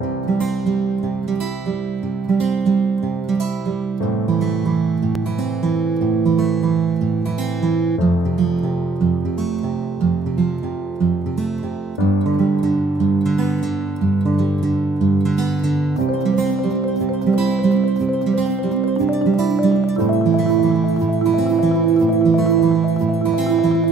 thank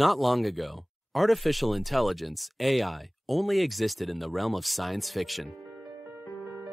Not long ago, artificial intelligence, AI, only existed in the realm of science fiction.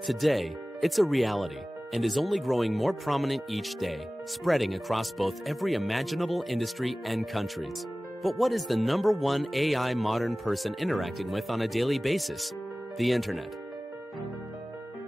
Today, it's a reality and is only growing more prominent each day, spreading across both every imaginable industry and countries. But what is the number one AI modern person interacting with on a daily basis? The Internet.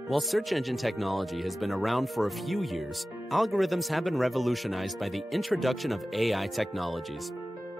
While search engine technology has been around for a few years, algorithms have been revolutionized by the introduction of AI technologies.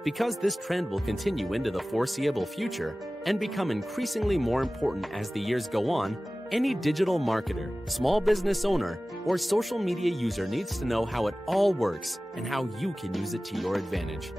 Because this trend will continue into the foreseeable future and become increasingly more important as the years go on, any digital marketer, small business owner, or social media user needs to know how it all works and how you can use it to your advantage.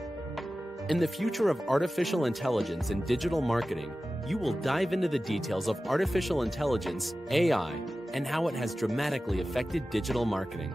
In the future of artificial intelligence and digital marketing, you will dive into the details of artificial intelligence, AI, and how it has dramatically affected digital marketing.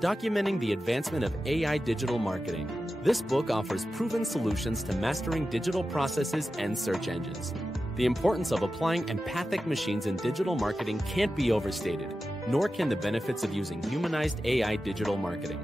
Documenting the advancement of AI digital marketing, this book offers proven solutions to mastering digital processes and search engines. The importance of applying empathic machines in digital marketing can't be overstated, nor can the benefits of using humanized AI digital marketing.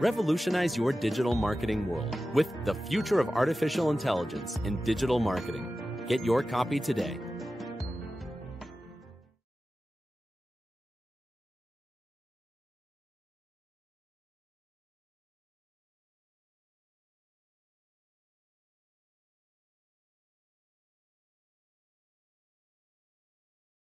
Revolutionize your digital marketing world with The Future of Artificial Intelligence in Digital Marketing. Get your copy today